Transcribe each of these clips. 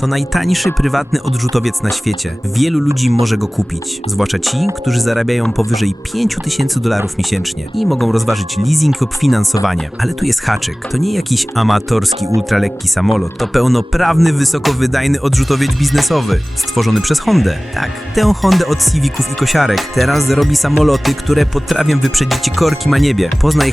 To najtańszy prywatny odrzutowiec na świecie. Wielu ludzi może go kupić, zwłaszcza ci, którzy zarabiają powyżej 5000 dolarów miesięcznie i mogą rozważyć leasing lub finansowanie. Ale tu jest haczyk. To nie jakiś amatorski, ultralekki samolot. To pełnoprawny, wysokowydajny odrzutowiec biznesowy, stworzony przez Hondę. Tak, tę Hondę od Civiców i kosiarek. Teraz robi samoloty, które potrafią wyprzedzić korki na niebie. Poznaj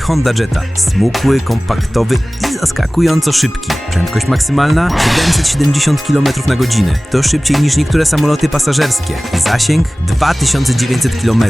Honda Jetta. Smukły, kompaktowy i zaskakująco szybki. Prędkość maksymalna 770 km na godzinę. To szybciej niż niektóre samoloty pasażerskie. Zasięg 2900 km.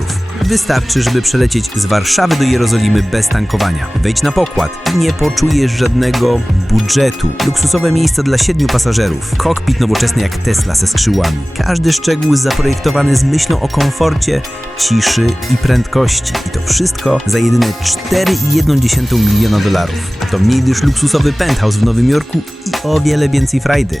Wystarczy, żeby przelecieć z Warszawy do Jerozolimy bez tankowania. Wejdź na pokład i nie poczujesz żadnego budżetu. Luksusowe miejsca dla siedmiu pasażerów. Kokpit nowoczesny jak Tesla ze skrzydłami. Każdy szczegół zaprojektowany z myślą o komforcie, ciszy i prędkości. I to wszystko za jedyne 4,1 miliona dolarów. To mniej niż luksusowy penthouse w Nowym Jorku o wiele więcej frajdy.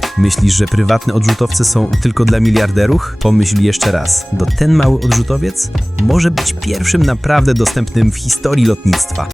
Myślisz, że prywatne odrzutowce są tylko dla miliarderów? Pomyśl jeszcze raz. To ten mały odrzutowiec może być pierwszym naprawdę dostępnym w historii lotnictwa.